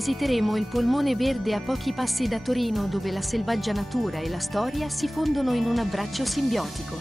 visiteremo il polmone verde a pochi passi da Torino dove la selvaggia natura e la storia si fondono in un abbraccio simbiotico.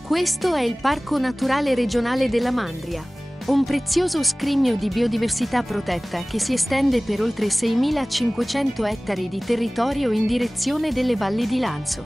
Questo è il Parco Naturale Regionale della Mandria, un prezioso scrigno di biodiversità protetta che si estende per oltre 6.500 ettari di territorio in direzione delle valli di Lanzo.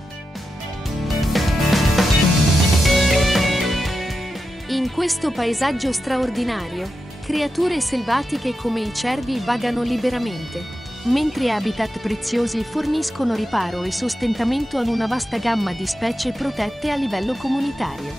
In questo paesaggio straordinario, creature selvatiche come i cervi vagano liberamente, mentre habitat preziosi forniscono riparo e sostentamento ad una vasta gamma di specie protette a livello comunitario.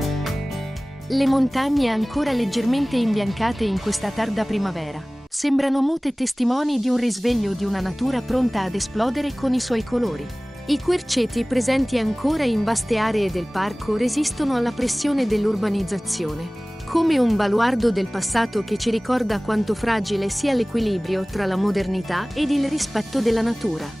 Le montagne ancora leggermente imbiancate in questa tarda primavera sembrano mute testimoni di un risveglio di una natura pronta ad esplodere con i suoi colori. I querceti presenti ancora in vaste aree del parco resistono alla pressione dell'urbanizzazione, come un baluardo del passato che ci ricorda quanto fragile sia l'equilibrio tra la modernità ed il rispetto della natura.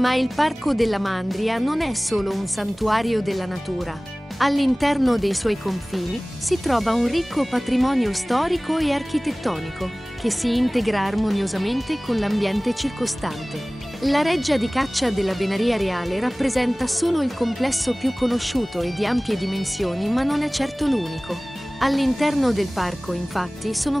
Ma il Parco della Mandria non è solo un santuario della natura. All'interno dei suoi confini si trova un ricco patrimonio storico e architettonico, che si integra armoniosamente con l'ambiente circostante. La reggia di caccia della Venaria Reale rappresenta solo il complesso più conosciuto e di ampie dimensioni, ma non è certo l'unico. All'interno del parco, infatti, sono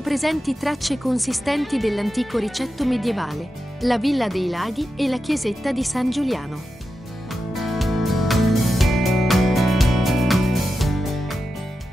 presenti tracce consistenti dell'antico ricetto medievale, la Villa dei Laghi e la chiesetta di San Giuliano.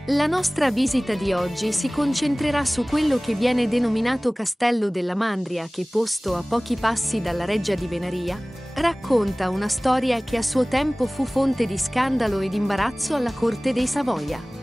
La nostra visita di oggi si concentrerà su quello che viene denominato Castello della Mandria che, posto a pochi passi dalla reggia di Venaria, racconta una storia che a suo tempo fu fonte di scandalo ed imbarazzo alla corte dei Savoia.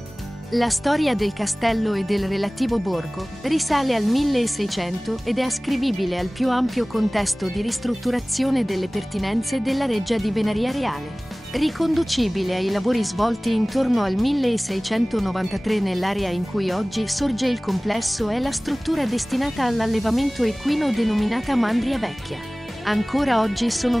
La storia del castello e del relativo borgo risale al 1600 ed è ascrivibile al più ampio contesto di ristrutturazione delle pertinenze della reggia di Venaria Reale, riconducibile ai lavori svolti intorno al 1693 nell'area in cui oggi sorge il complesso è la struttura destinata all'allevamento equino denominata Mandria Vecchia. Ancora oggi sono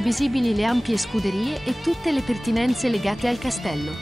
visibili le ampie scuderie e tutte le pertinenze legate al castello.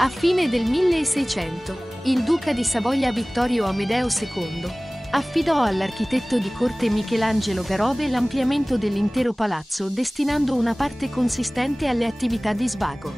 A fine del 1600, il duca di Savoia Vittorio Amedeo II affidò all'architetto di corte Michelangelo Garove l'ampliamento dell'intero palazzo destinando una parte consistente alle attività di svago.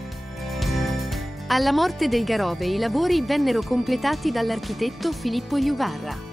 Alla morte del Garove i lavori vennero completati dall'architetto Filippo Iuvarra.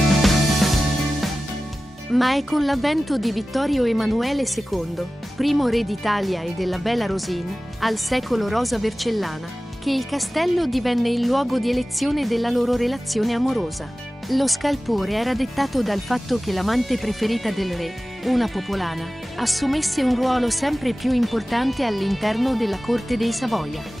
Ma è con l'avvento di Vittorio Emanuele II primo re d'Italia e della Bella Rosine, al secolo Rosa Vercellana, che il castello divenne il luogo di elezione della loro relazione amorosa. Lo scalpore era dettato dal fatto che l'amante preferita del re, una popolana, assumesse un ruolo sempre più importante all'interno della corte dei Savoia.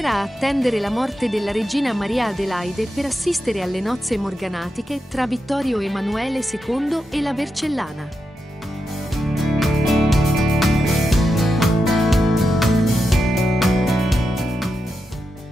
Occorrerà attendere la morte della regina Maria Adelaide per assistere alle nozze morganatiche tra Vittorio Emanuele II e la Vercellana.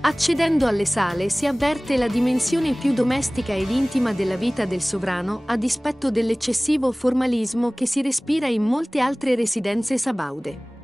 Accedendo alle sale si avverte la dimensione più domestica ed intima della vita del sovrano a dispetto dell'eccessivo formalismo che si respira in molte altre residenze sabaude.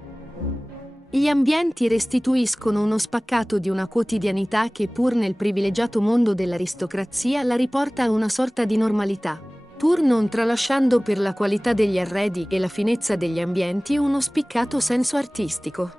Gli ambienti restituiscono uno spaccato di una quotidianità che pur nel privilegiato mondo dell'aristocrazia la riporta a una sorta di normalità, pur non tralasciando per la qualità degli arredi e la finezza degli ambienti uno spiccato senso artistico.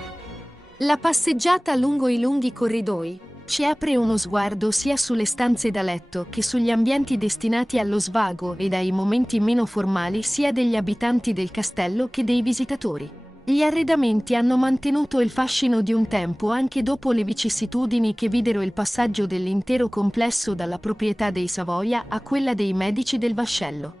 La passeggiata lungo i lunghi corridoi ci apre uno sguardo sia sulle stanze da letto che sugli ambienti destinati allo svago e dai momenti meno formali sia degli abitanti del castello che dei visitatori. Gli arredamenti hanno mantenuto il fascino di un tempo anche dopo le vicissitudini che videro il passaggio dell'intero complesso dalla proprietà dei Savoia a quella dei Medici del Vascello.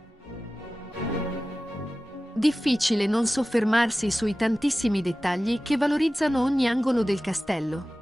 Difficile non soffermarsi sui tantissimi dettagli che valorizzano ogni angolo del castello.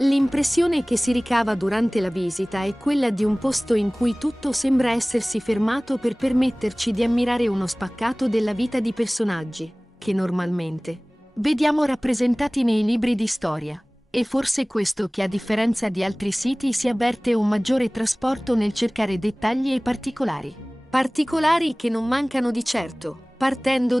L'impressione che si ricava durante la visita è quella di un posto in cui tutto sembra essersi fermato per permetterci di ammirare uno spaccato della vita di personaggi, che normalmente vediamo rappresentati nei libri di storia. E forse questo che a differenza di altri siti si avverte un maggiore trasporto nel cercare dettagli e particolari. Particolari che non mancano di certo, partendo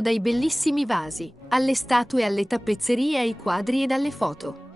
dai bellissimi vasi, alle statue, alle tappezzerie, ai quadri e dalle foto.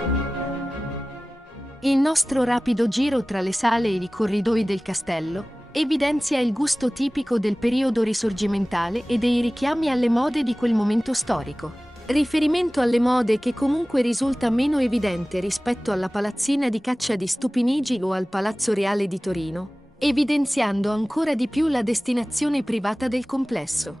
Nostro rapido giro tra le sale e i corridoi del castello evidenzia il gusto tipico del periodo risorgimentale e dei richiami alle mode di quel momento storico. Riferimento alle mode che comunque risulta meno evidente rispetto alla palazzina di caccia di Stupinigi o al Palazzo Reale di Torino, evidenziando ancora di più la destinazione privata del complesso.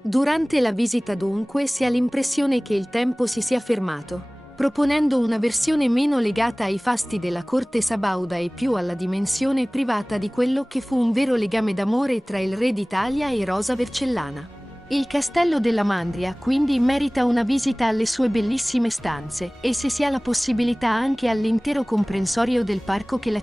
Durante la visita dunque si ha l'impressione che il tempo si sia fermato proponendo una versione meno legata ai fasti della corte sabauda e più alla dimensione privata di quello che fu un vero legame d'amore tra il re d'Italia e Rosa Vercellana. Il castello della Mandria quindi merita una visita alle sue bellissime stanze e se si ha la possibilità anche all'intero comprensorio del parco che la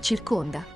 circonda.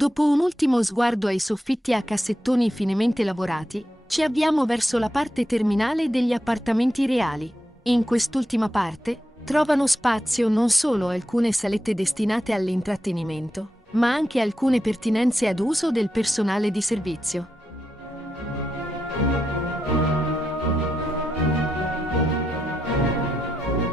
Dopo un ultimo sguardo ai soffitti a cassettoni finemente lavorati, ci avviamo verso la parte terminale degli appartamenti reali. In quest'ultima parte trovano spazio non solo alcune salette destinate all'intrattenimento, ma anche alcune pertinenze ad uso del personale di servizio.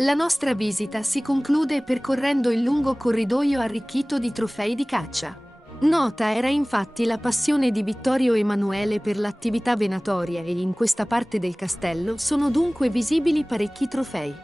La nostra visita si conclude percorrendo il lungo corridoio arricchito di trofei di caccia. Nota era infatti la passione di Vittorio Emanuele per l'attività venatoria e in questa parte del castello sono dunque visibili parecchi trofei.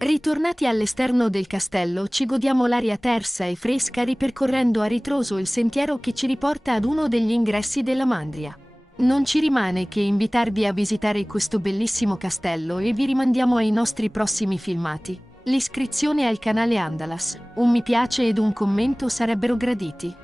Ritornati all'esterno del castello ci godiamo l'aria tersa e fresca ripercorrendo a ritroso il sentiero che ci riporta ad uno degli ingressi della Mandria. Non ci rimane che invitarvi a visitare questo bellissimo castello e vi rimandiamo ai nostri prossimi filmati. L'iscrizione al canale Andalas, un mi piace ed un commento sarebbero graditi.